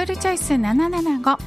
クールチョイス775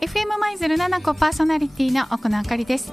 FM マイズル7個パーソナリティの奥野あかりです。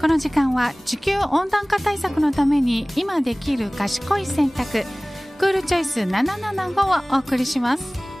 この時間は地球温暖化対策のために今できる賢い選択クールチョイス775をお送りします。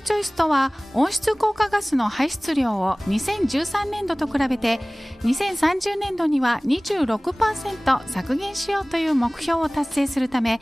ルチョイスとは温室効果ガスの排出量を2013年度と比べて2030年度には26%削減しようという目標を達成するため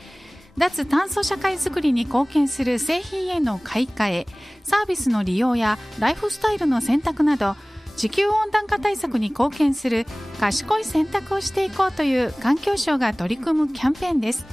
脱炭素社会づくりに貢献する製品への買い替えサービスの利用やライフスタイルの選択など地球温暖化対策に貢献する賢い選択をしていこうという環境省が取り組むキャンペーンです。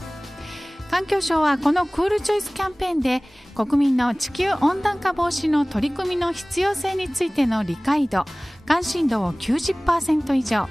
環境省はこのクールチョイスキャンペーンで国民の地球温暖化防止の取り組みの必要性についての理解度関心度を90%以上。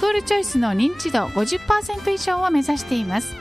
クールチョイスの認知度50%以上を目指しています。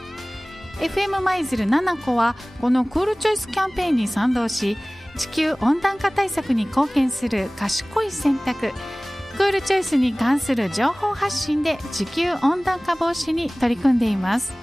FM 舞鶴7個はこのクールチョイスキャンペーンに賛同し地球温暖化対策に貢献する賢い選択。クールチョイスに関する情報発信で地球温暖化防止に取り組んでいます。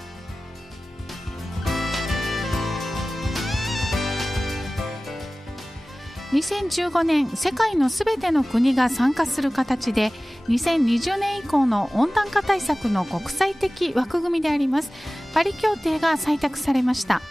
2015年世界のすべての国が参加する形で2020年以降の温暖化対策の国際的枠組みであります。パリ協定が採択されました。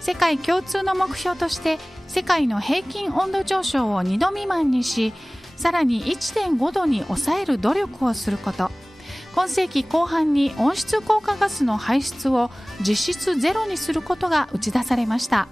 世界共通の目標として世界の平均温度上昇を2度未満にしさらに1.5度に抑える努力をすること。今世紀後半に温室効果ガスの排出を実質ゼロにすることが打ち出されました。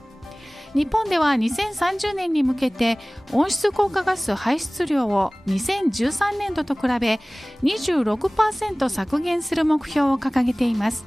日本では2030年に向けて温室効果ガス排出量を2013年度と比べ26%削減する目標を掲げています。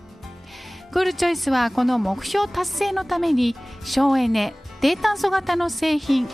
クールチョイスはこの目標達成のために省エネ低炭素型の製品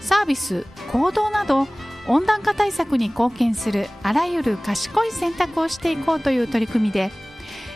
サービス行動など温暖化対策に貢献するあらゆる賢い選択をしていこうという取り組みで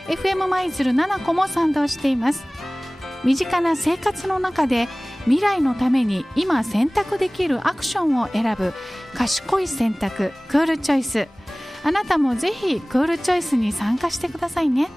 FM 舞鶴7個も賛同しています。身近な生活の中で未来のために今選択できるアクションを選ぶ賢い選択クールチョイス。あなたもぜひクールチョイスに参加してくださいね。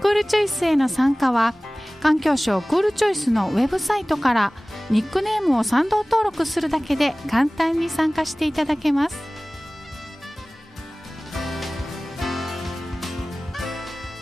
クールチョイスへの参加は環境省クールチョイスのウェブサイトからニックネームを賛同登録するだけで簡単に参加していただけます。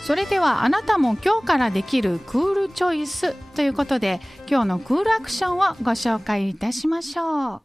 それではあなたも今日からできるクールチョイスということで今日のクールアクションをご紹介いたしましょう。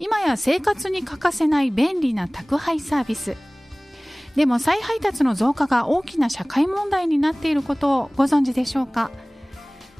今や生活に欠かせない便利な宅配サービス。でも再配達の増加が大きな社会問題になっていることをご存知でしょうか？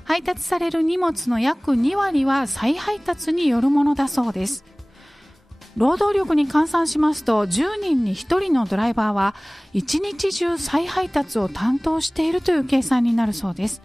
配達される荷物の約2割は再配達によるものだそうです。労働力に換算しますと10人に1人のドライバーは一日中再配達を担当しているという計算になるそうです。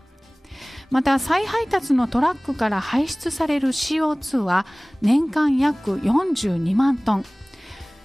また再配達のトラックから排出される CO2 は年間約42万トン。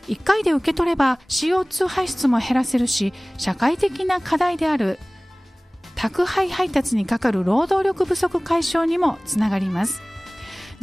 1回で受け取れば CO2 排出も減らせるし社会的な課題である宅配配達にかかる労働力不足解消にもつながります。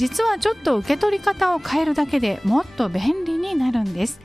実はちょっと受け取り方を変えるだけでもっと便利になるんです。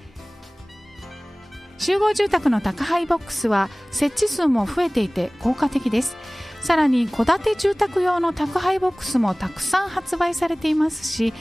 集合住宅の宅配ボックスは設置数も増えていて効果的です。さらに戸建て住宅用の宅配ボックスもたくさん発売されていますし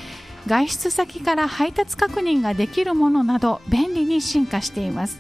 外出先から配達確認ができるものなど便利に進化しています。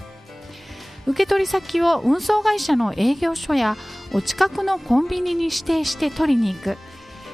受け取り先を運送会社の営業所やお近くのコンビニに指定して取りに行く。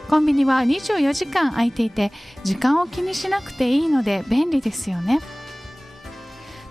コンビニは24時間空いていて時間を気にしなくていいので便利ですよね。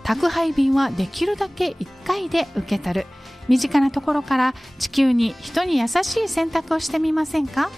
宅配便はできるだけ1回で受け取る。身近なところから地球に人に優しい選択をしてみませんか？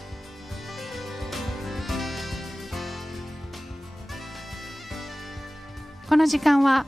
この時間は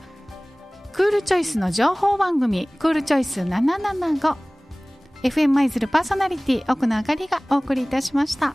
クールチョイスの情報番組クールチョイス775 FM 舞鶴パーソナリティ奥野あかりがお送りいたしました。